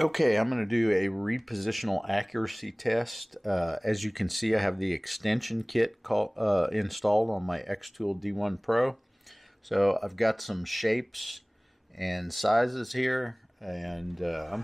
Okay, I'm going to do a repositional accuracy test. Uh, as you can see, I have the extension kit call, uh, installed on my Xtool D1 Pro. So I've got some shapes and sizes here, and uh,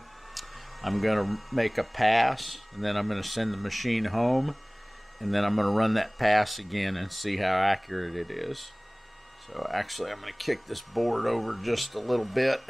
I'm going to make a pass, and then I'm going to send the machine home, and then I'm going to run that pass again and see how accurate it is. So actually, I'm going to kick this board over just a little bit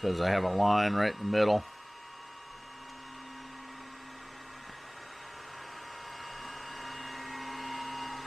because I have a line right in the middle.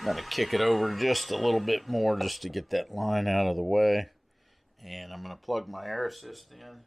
To kick it over just a little bit more just to get that line out of the way. And I'm going to plug my air assist in.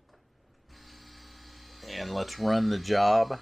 And let's run the job.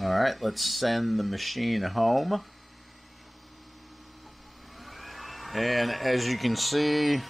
All right, let's send the machine home. And as you can see,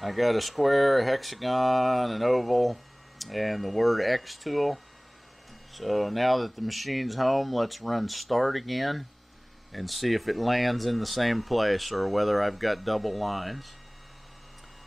I got a square, a hexagon, an oval, and the word xTool. So now that the machine's home, let's run start again and see if it lands in the same place or whether I've got double lines.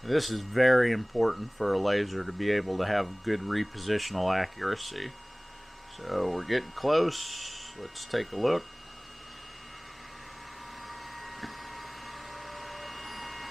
This is very important for a laser to be able to have good repositional accuracy. So we're getting close. Let's take a look.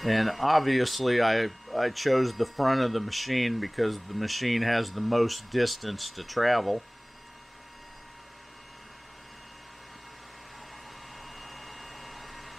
And obviously I, I chose the front of the machine because the machine has the most distance to travel.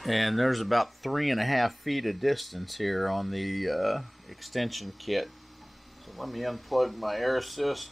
And there's about three and a half feet of distance here on the uh, extension kit. So let me unplug my air assist.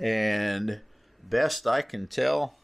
And best I can tell,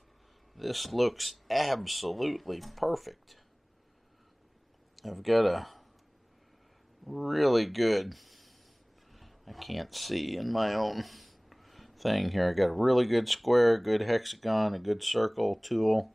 this looks absolutely perfect. I've got a really good, I can't see in my own thing here. I got a really good square, good hexagon, a good circle tool.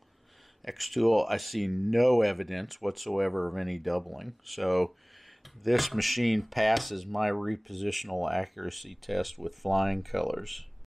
xTool. I see no evidence whatsoever of any doubling. So this machine passes my repositional accuracy test with flying colors.